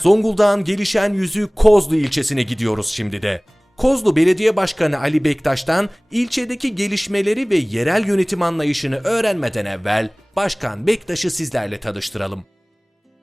Zonguldak'ın gelişen yüzü Kozlu ilçesine gidiyoruz şimdi de. Kozlu Belediye Başkanı Ali Bektaş'tan ilçedeki gelişmeleri ve yerel yönetim anlayışını öğrenmeden evvel Başkan Bektaş'ı sizlerle tanıştıralım.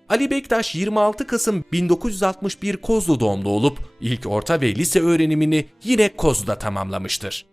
Ali Bektaş 26 Kasım 1961 Kozlu doğumlu olup ilk orta ve lise öğrenimini yine Kozlu'da tamamlamıştır.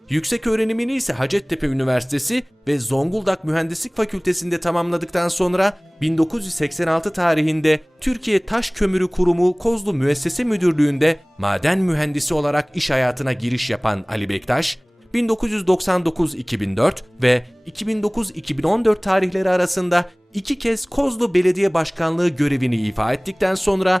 Yüksek öğrenimini ise Hacettepe Üniversitesi ve Zonguldak Mühendislik Fakültesinde tamamladıktan sonra 1986 tarihinde Türkiye Taş Kömürü Kurumu Kozlu Müessese Müdürlüğü'nde maden mühendisi olarak iş hayatına giriş yapan Ali Bektaş, 1999-2004 ve 2009-2014 tarihleri arasında iki kez Kozlu Belediye Başkanlığı görevini ifa ettikten sonra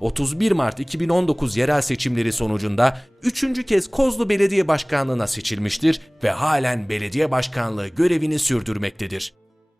31 Mart 2019 yerel seçimleri sonucunda üçüncü kez Kozlu Belediye Başkanlığı'na seçilmiştir ve halen belediye başkanlığı görevini sürdürmektedir.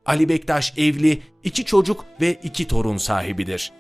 Ali Bektaş evli, iki çocuk ve iki torun sahibidir.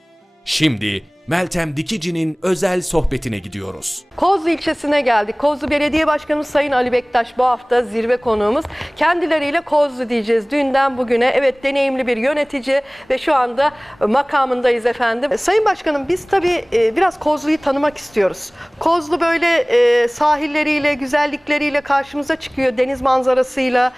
Şimdi Meltem Dikici'nin özel sohbetine gidiyoruz. Kozlu ilçesine geldik. Kozlu Belediye Başkanımız Sayın Ali Bektaş bu hafta zirve konuğumuz. Kendileriyle Kozlu diyeceğiz dünden bugüne. Evet deneyimli bir yönetici ve şu anda makamındayız efendim. Sayın Başkanım biz tabii e, biraz Kozlu'yu tanımak istiyoruz. Kozlu böyle e, sahilleriyle, güzellikleriyle karşımıza çıkıyor. Deniz manzarasıyla.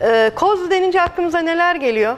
E, Kozlu denince aklımıza neler geliyor?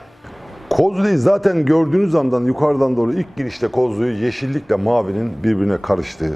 Kozlu'yu zaten gördüğünüz andan yukarıdan doğru ilk girişte Kozlu'yu yeşillikle mavinin birbirine karıştığı,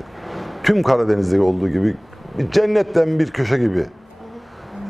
tüm Karadeniz'de olduğu gibi bir cennetten bir köşe gibi.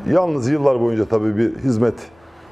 Yalnız yıllar boyunca tabii bir hizmet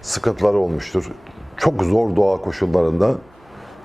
sıkıntıları olmuştur. Çok zor doğa koşullarında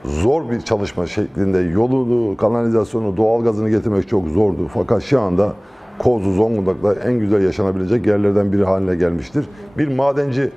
zor bir çalışma şeklinde yolunu, kanalizasyonu, doğalgazını getirmek çok zordu. Fakat şu anda Kozlu Zonguldak'ta en güzel yaşanabilecek yerlerden biri haline gelmiştir. Bir madenci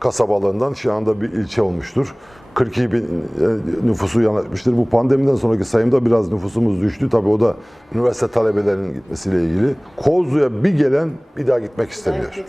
kasabalığından şu anda bir ilçe olmuştur. 42 bin e, nüfusu yanaşmıştır. Bu pandemiden sonraki sayımda biraz nüfusumuz düştü. Tabii o da üniversite talebelerinin gitmesiyle ilgili. Kozlu'ya bir gelen bir daha gitmek istemiyor.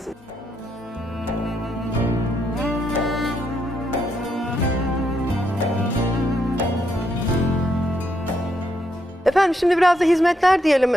Efendim şimdi biraz da hizmetler diyelim.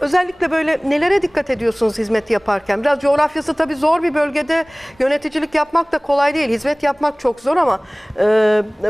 Özellikle böyle nelere dikkat ediyorsunuz hizmet yaparken? Biraz coğrafyası tabii zor bir bölgede yöneticilik yapmak da kolay değil. Hizmet yapmak çok zor ama e,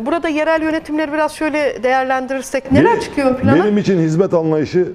burada yerel yönetimleri biraz şöyle değerlendirirsek neler Benim- çıkıyor plana? Benim için hizmet anlayışı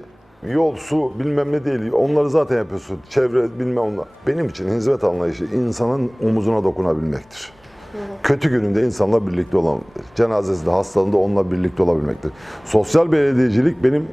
yol, su bilmem ne değil. Onları zaten yapıyorsun. Çevre bilmem onlar. Benim için hizmet anlayışı insanın omuzuna dokunabilmektir. Kötü gününde insanla birlikte olan, cenazesinde, hastalığında onunla birlikte olabilmektir. Sosyal belediyecilik benim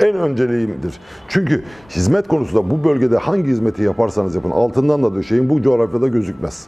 en önceliğimdir. Çünkü hizmet konusunda bu bölgede hangi hizmeti yaparsanız yapın altından da döşeyin bu coğrafyada gözükmez.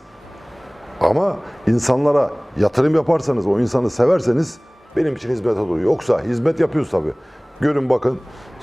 Ama insanlara yatırım yaparsanız, o insanı severseniz benim için hizmet olur. Yoksa hizmet yapıyoruz tabii. Görün bakın,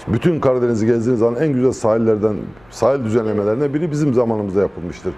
bütün Karadeniz'i gezdiğiniz zaman en güzel sahillerden, sahil düzenlemelerinden biri bizim zamanımızda yapılmıştır.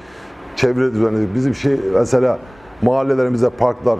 Çevre düzenli, bizim şey mesela mahallelerimize parklar,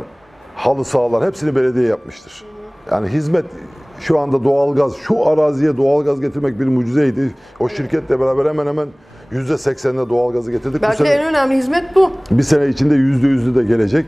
halı sahalar hepsini belediye yapmıştır. Yani hizmet şu anda doğalgaz, şu araziye doğalgaz getirmek bir mucizeydi. O şirketle beraber hemen hemen %80'ine doğalgazı getirdik. Belki sene- en önemli hizmet bu. bir sene içinde yüzde yüzlü de gelecek.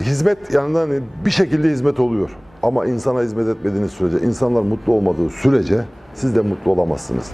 Hizmet yani hani bir şekilde hizmet oluyor. Ama insana hizmet etmediğiniz sürece, insanlar mutlu olmadığı sürece siz de mutlu olamazsınız.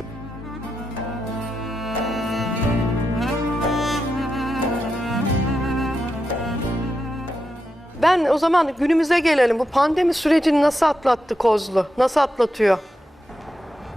Ben o zaman günümüze gelelim. Bu pandemi sürecini nasıl atlattı Kozlu? Nasıl atlatıyor?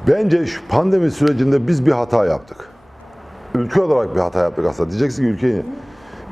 Bence şu pandemi sürecinde biz bir hata yaptık. Ülke olarak bir hata yaptık aslında. Diyeceksin ki ülkeyi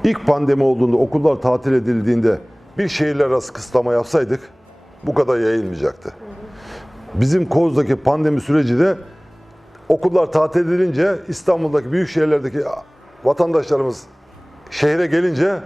ilk pandemi olduğunda okullar tatil edildiğinde bir şehirler arası kısıtlama yapsaydık bu kadar yayılmayacaktı. Bizim Koz'daki pandemi süreci de okullar tatil edilince İstanbul'daki büyük şehirlerdeki vatandaşlarımız şehre gelince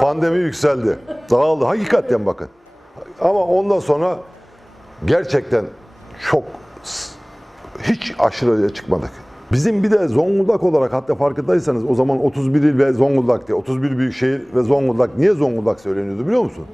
pandemi yükseldi. Dağıldı. Hakikaten bakın. Ama ondan sonra gerçekten çok hiç aşırıya çıkmadık. Bizim bir de Zonguldak olarak hatta farkındaysanız o zaman 31 il ve Zonguldak diye 31 büyük şehir ve Zonguldak niye Zonguldak söyleniyordu biliyor musun?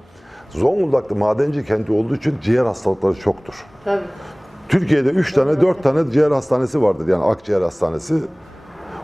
Zonguldak'ta madenci kenti olduğu için ciğer hastalıkları çoktur. Tabii. Türkiye'de 3 tane 4 tane ciğer hastanesi vardır yani akciğer hastanesi.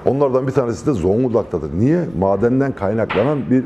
Onlardan bir tanesi de Zonguldak'tadır. Niye? Madenden kaynaklanan bir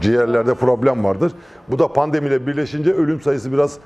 ciğerlerde problem vardır. Bu da pandemiyle birleşince ölüm sayısı biraz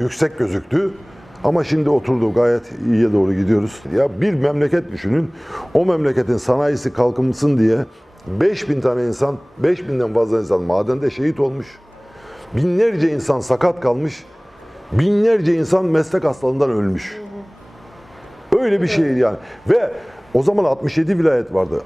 yüksek gözüktü. Ama şimdi oturdu gayet iyiye doğru gidiyoruz. Ya bir memleket düşünün. O memleketin sanayisi kalkınsın diye 5000 tane insan, 5000'den fazla insan madende şehit olmuş. Binlerce insan sakat kalmış. Binlerce insan meslek hastalığından ölmüş. Öyle bir şey yani. Ve o zaman 67 vilayet vardı.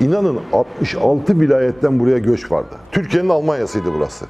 İnanın 66 vilayetten buraya göç vardı. Türkiye'nin Almanya'sıydı burası.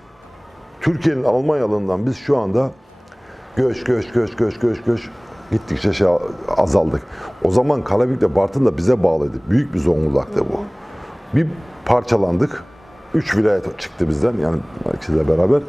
Türkiye'nin Almanyalığından biz şu anda göç göç göç göç göç göç gittikçe şey azaldık. O zaman Karabük de Bartın da bize bağlıydı. Büyük bir Zonguldak'tı bu. Bir parçalandık. Üç vilayet çıktı bizden yani ikisiyle beraber.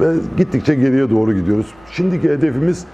Ve gittikçe geriye doğru gidiyoruz. Şimdiki hedefimiz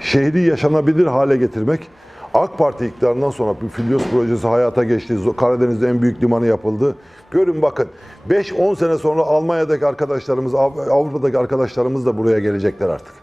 şehri yaşanabilir hale getirmek. AK Parti iktidarından sonra bir Filyos projesi hayata geçti. Karadeniz'de en büyük limanı yapıldı. Görün bakın 5-10 sene sonra Almanya'daki arkadaşlarımız, Av- Avrupa'daki arkadaşlarımız da buraya gelecekler artık.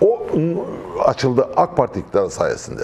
O açıldı AK Parti iktidarı sayesinde.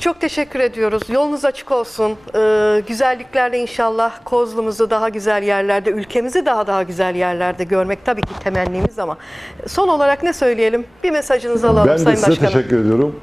Biz çok teşekkür ediyoruz. Yolunuz açık olsun. Ee, güzelliklerle inşallah Kozlu'muzu daha güzel yerlerde, ülkemizi daha daha güzel yerlerde görmek tabii ki temennimiz ama son olarak ne söyleyelim? Bir mesajınızı alalım Ben de Sayın size Başkanım. teşekkür ediyorum.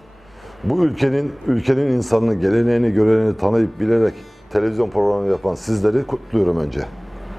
Bu ülkenin ülkenin insanını, geleneğini, göreneğini tanıyıp bilerek televizyon programı yapan sizleri kutluyorum önce.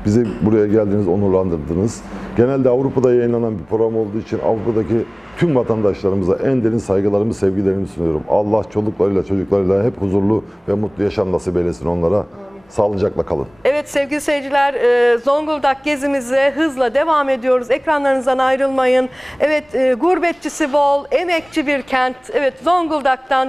Bizi buraya geldiniz, onurlandırdınız. Genelde Avrupa'da yayınlanan bir program olduğu için Avrupa'daki tüm vatandaşlarımıza en derin saygılarımı, sevgilerimi sunuyorum. Allah çocuklarıyla, çocuklarıyla hep huzurlu ve mutlu yaşam nasip eylesin onlara. Sağlıcakla kalın. Evet sevgili seyirciler e, Zonguldak gezimize hızla devam ediyoruz. Ekranlarınızdan ayrılmayın. Evet e, gurbetçisi bol, emekçi bir kent. Evet Zonguldak'tan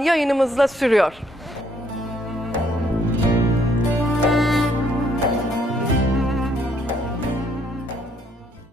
yayınımızla sürüyor.